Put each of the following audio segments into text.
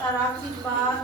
তার আশীর্বাদ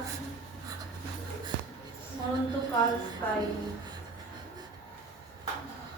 অনন্তকাল স্থায়ী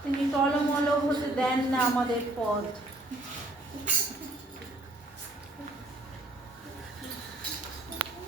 তিনি টলমল হতে দেন না আমাদের পথ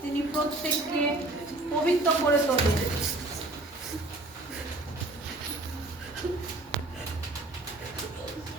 তিনি প্রত্যেককে পবিত্র করে তোলে।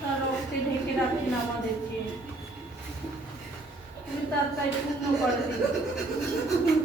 তার রক্তে ঢেকে রাখেন আমাদেরকে। তুমি তার তাই পূর্ণ করে তিনি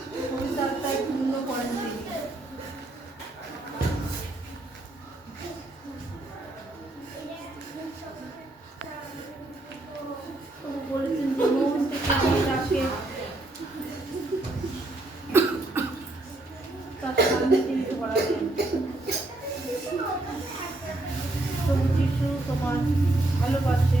ভালোবাসে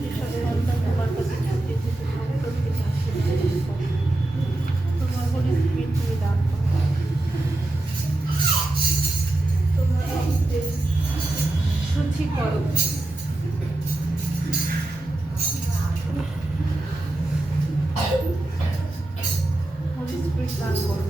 যেসবের অন্তর তোমার কাছে ছুটে যেতে পারে প্রত্যেক আশীর্বাদ তোমার স্পিরিট তুমি দান করো তোমার রক্তে করো। দান করো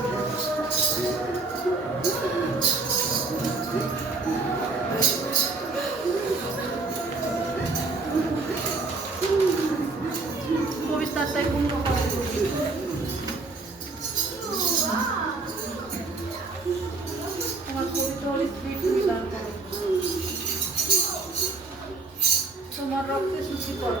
শুচি করো?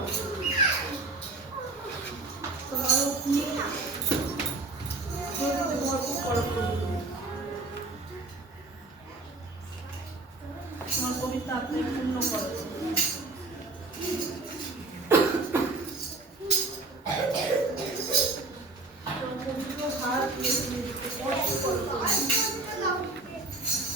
তোমার অগ্নি জ্যোতিতে ভরপুর তোমার পবিত্র আত্মায় পূর্ণ করো।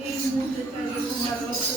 এই মুহূর্তে তোমার রক্ত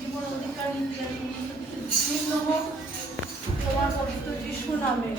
জীবন অধিকার কিছু হোক তোমার পবিত্র যিশু নামে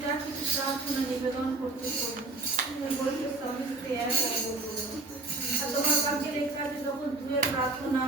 যা কিছু প্রার্থনা নিবেদন করতে করব আর তোমার কাছে লেখা আছে যখন দুয়ের প্রার্থনা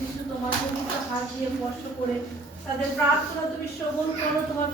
যিশু তোমার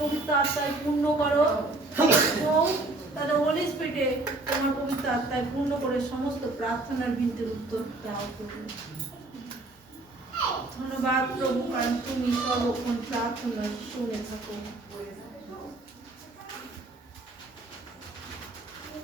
পবিত্র আত্মায় পূর্ণ করো সমস্ত প্রার্থনার বিনতির উত্তর দাও প্রভু ধন্যবাদ প্রভু, কারণ তুমি সর্বক্ষণ প্রার্থনা শুনে থাকো।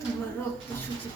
তোমার রক্ত শুচি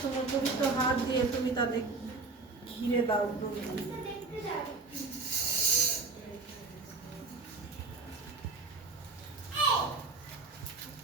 তোমার পবিত্র হাত দিয়ে তুমি তাদের ঘিরে দাও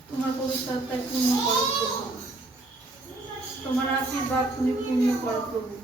তোমার পবিত্র আত্মায় পূর্ণ করো প্রভু। তোমার আশীর্বাদ তুমি পূর্ণ করো প্রভু।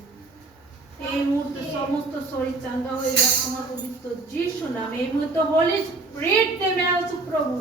এই মুহূর্তে সমস্ত শরীর চাঙ্গা হয়ে যাক। তোমার পবিত্র যিশু নামে এই মুহূর্তে হোলি স্পিরিট নেমে আসুক প্রভু।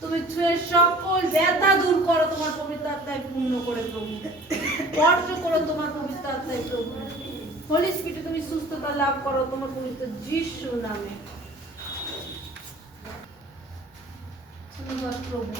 তুমি ছুঁয়ে সকল ব্যথা দূর করো, তোমার পবিত্র আত্মায় পূর্ণ করে প্রভু। স্পর্শ করো তোমার পবিত্র আত্মায় প্রভু। হোলি স্পিরিটে তুমি সুস্থতা লাভ করো, তোমার পবিত্র যিশু নামে। প্রভু।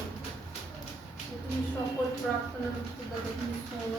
তুমি সকল প্রার্থনার উত্তরদাতা তুমি শোনো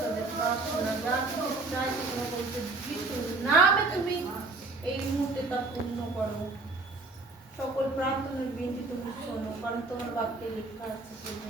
তাদের প্রার্থনা পবিত্র যিশু নামে তুমি এই মুহূর্তে তা পূর্ণ করো সকল প্রার্থনার বিনতি তুমি শোনো, কারণ তোমার বাক্যে লেখা আছে প্রভু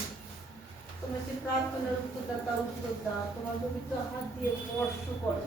তোমার যে প্রার্থনার উত্তরদাতা উত্তর দাও, তোমার পবিত্র হাত দিয়ে স্পর্শ করো।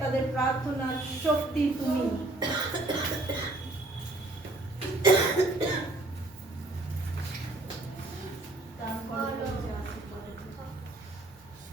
তাদের প্রার্থনার শক্তি তুমি।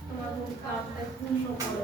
তোমার পবিত্র আত্মায় পূর্ণ করো।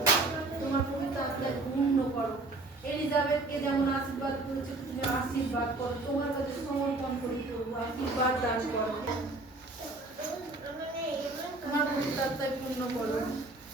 তোমার পবিত্র আত্মায় পূর্ণ করো। এলিজাবেথকে যেমন আশীর্বাদ করেছে, তুমি আশীর্বাদ করো। তোমার কাছে সমর্পণ করি প্রভু, আশীর্বাদ দান করো। তোমার পবিত্র আত্মায় পূর্ণ করো।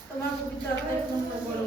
তোমার পবিত্র আত্মায় পূর্ণ করো।